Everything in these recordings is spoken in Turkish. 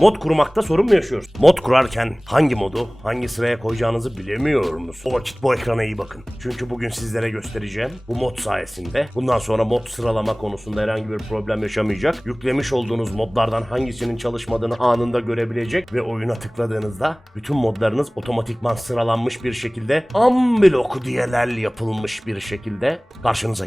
Mod kurmakta sorun mu yaşıyoruz? Mod kurarken hangi modu hangi sıraya koyacağınızı bilemiyor musunuz? O vakit bu ekrana iyi bakın. Çünkü bugün sizlere göstereceğim bu mod sayesinde bundan sonra mod sıralama konusunda herhangi bir problem yaşamayacak. Yüklemiş olduğunuz modlardan hangisinin çalışmadığını anında görebilecek ve oyuna tıkladığınızda bütün modlarınız otomatikman sıralanmış bir şekilde unblock diyeler yapılmış bir şekilde karşınıza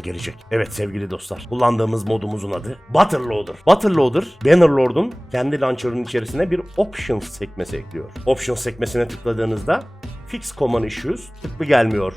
gelecek. Evet sevgili dostlar kullandığımız modumuzun adı Butterloader. Butterloader Bannerlord'un kendi launcher'ın içerisine bir options sekmesi ekliyor. Options sekmesine tıkladığınızda Fix Common Issues tıklı gelmiyor.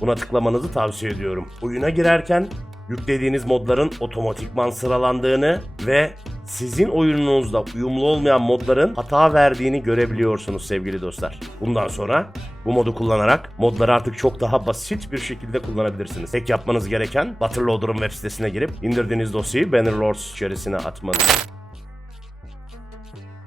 Buna tıklamanızı tavsiye ediyorum. Oyuna girerken yüklediğiniz modların otomatikman sıralandığını ve sizin oyununuzda uyumlu olmayan modların hata verdiğini görebiliyorsunuz sevgili dostlar. Bundan sonra bu modu kullanarak modları artık çok daha basit bir şekilde kullanabilirsiniz. Tek yapmanız gereken Butterloader'ın web sitesine girip indirdiğiniz dosyayı Bannerlords içerisine atmanız.